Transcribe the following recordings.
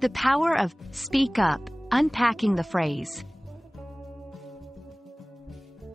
The power of speak up, unpacking the phrase.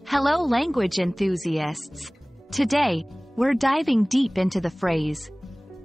Hello language enthusiasts. Today, we're diving deep into the phrase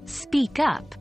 speak up.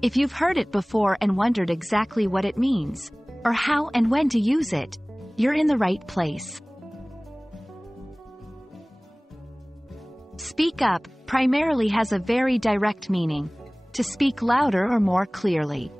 If you've heard it before and wondered exactly what it means, or how and when to use it, you're in the right place. Speak up primarily has a very direct meaning to speak louder or more clearly.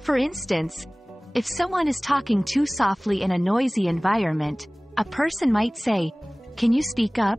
For instance, if someone is talking too softly in a noisy environment, a person might say, Can you speak up?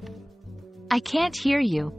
I can't hear you.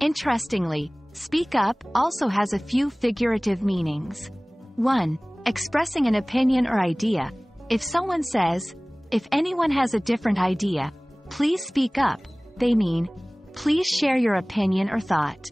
Interestingly, speak up also has a few figurative meanings. 1. Expressing an opinion or idea. If someone says, if anyone has a different idea, please speak up, they mean, please share your opinion or thought.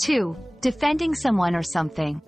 2. Defending someone or something.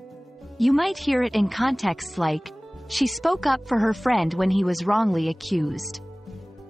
You might hear it in contexts like, she spoke up for her friend when he was wrongly accused.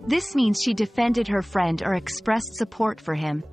This means she defended her friend or expressed support for him.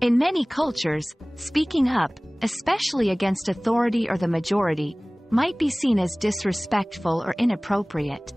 In many cultures, speaking up, especially against authority or the majority, might be seen as disrespectful or inappropriate.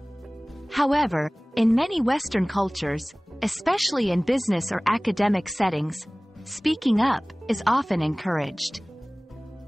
However, in many Western cultures, especially in business or academic settings, speaking up is often encouraged.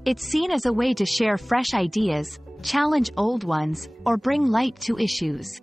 It's seen as a way to share fresh ideas, challenge old ones, or bring light to issues.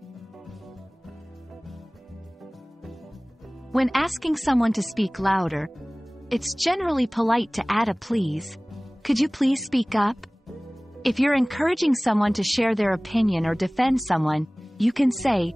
When asking someone to speak louder, it's generally polite to add a please. Could you please speak up? If you're encouraging someone to share their opinion or defend someone, you can say,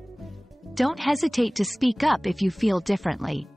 Don't hesitate to speak up if you feel differently.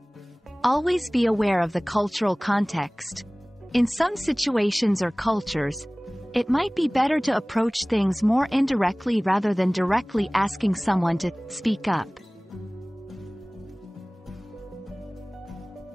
Always be aware of the cultural context. In some situations or cultures, it might be better to approach things more indirectly rather than directly asking someone to speak up.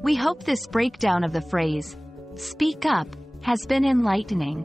We hope this breakdown of the phrase, speak up, has been enlightening.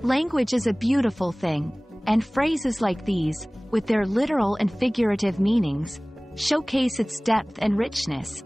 Language is a beautiful thing, and phrases like these, with their literal and figurative meanings, showcase its depth and richness.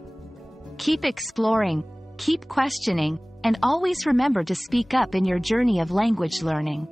Keep exploring, keep questioning, and always remember to speak up in your journey of language learning.